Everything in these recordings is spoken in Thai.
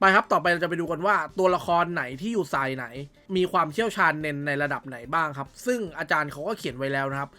ไปครับต่อไปเราจะไปดูกันว่าตัวละครไหนที่อยู่สายไหน มีความเชี่ยวชาญเน้นในระดับไหนบ้างครับ ซึ่งอาจารย์เขาก็เขียนไว้แล้วนะครับ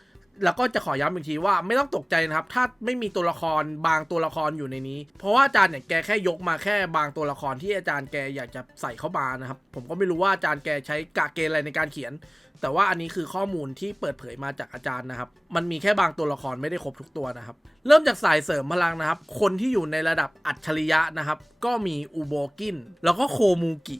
แล้วก็จะขอย้ำอีกทีว่าไม่ต้องตกใจนะครับ ถ้าไม่มีตัวละครบางตัวละครอยู่ในนี้ เพราะว่าอาจารย์เนี่ยแกแค่ยกมาแค่บางตัวละครที่อาจารย์แกอยากจะใส่เข้ามานะครับ ผมก็ไม่รู้ว่าอาจารย์แกใช้กะเกณฑ์อะไรในการเขียน แต่ว่าอันนี้คือข้อมูลที่เปิดเผยมาจากอาจารย์นะครับ มันมีแค่บางตัวละครไม่ได้ครบทุกตัวนะครับ เริ่มจากสายเสริมพลังนะครับ คนที่อยู่ในระดับอัจฉริยะนะครับ ก็มีอูโบกินแล้วก็โคมูกิ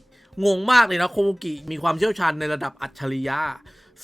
งงมากเลยนะโคมูกิมีความเชี่ยวชาญในระดับอัจฉริยะ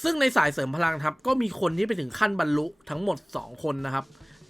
ซึ่งในสายเสริมพลังครับ ก็มีคนที่ไปถึงขั้นบรรลุทั้งหมด 2 คนนะครับ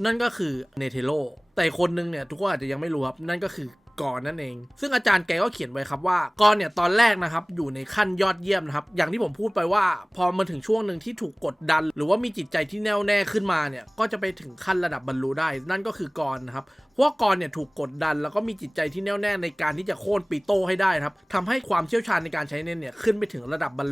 นั่นก็คือเนเทโลแต่คนนึงเนี่ยทุกคนอาจจะยังไม่รู้ครับ นั่นก็คือ กรนั่นเอง ซึ่งอาจารย์แกก็เขียนไว้ครับว่ากรเนี่ยตอนแรกนะครับอยู่ในขั้นยอดเยี่ยมนะครับอย่างที่ผมพูดไปว่า พอมาถึงช่วงหนึ่งที่ถูกกดดัน หรือว่ามีจิตใจที่แน่วแน่ขึ้นมาเนี่ยก็จะไปถึงขั้นระดับบรรลุได้ นั่นก็คือกรนะครับเพราะว่ากรเนี่ยถูกกดดัน แล้วก็มีจิตใจที่แน่วแน่ในการที่จะโค่นปีโต้ให้ได้นะครับทำให้ความเชี่ยวชาญในการใช้เน้นเนี่ยขึ้นไปถึงระดับบรร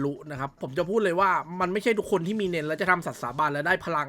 ลุนะครับผมจะพูดเลยว่ามันไม่ใช่ทุกคนที่มีเน้นแล้วจะทำสัตว์สาบานและได้พลัง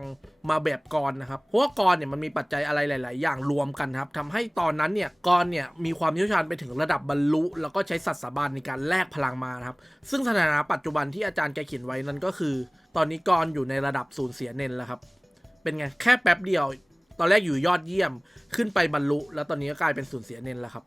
มาแบบกรนะครับเพราะว่ากรเนี่ยมันมีปัจจัยอะไรหลาย ๆ อย่างรวมกันครับทำให้ตอนนั้นเนี่ยกรเนี่ยมีความเชี่ยวชาญไปถึงระดับบรรลุ แล้วก็ใช้สัตว์สาบานในการแลกพลังมานะครับ ซึ่งสถานะปัจจุบันที่อาจารย์แกเขียนไว้นั้นก็คือ ตอนนี้กรอยู่ในระดับสูญเสียเน้นแล้วครับ เป็นไงแค่แป๊บเดียว ตอนแรกอยู่ยอดเยี่ยมขึ้นไปบรรลุ แล้วตอนนี้ก็กลายเป็นสูญเสียเน้นแล้วครับ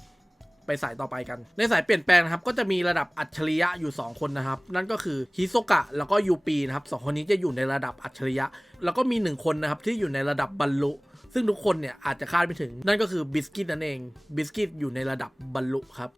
ไปสายต่อไปกัน ในสายเปลี่ยนแปลงนะครับ ก็จะมีระดับอัจฉริยะอยู่ 2 คนนะครับ นั่นก็คือฮิโซกะแล้วก็ยูปีนะครับสองคนนี้จะอยู่ในระดับอัจฉริยะ แล้วก็มี 1 คนนะครับที่อยู่ในระดับบรรลุ ซึ่งทุกคนเนี่ยอาจจะคาดไม่ถึง นั่นก็คือบิสกิตนั่นเองบิสกิตอยู่ในระดับบรรลุครับ